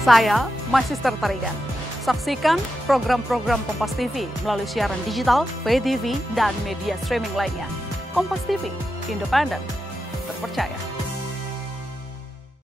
Saya Sister Tarigan. Saksikan program-program Kompas TV melalui siaran digital, pay TV, dan media streaming lainnya. Kompas TV, independen, terpercaya.